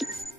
just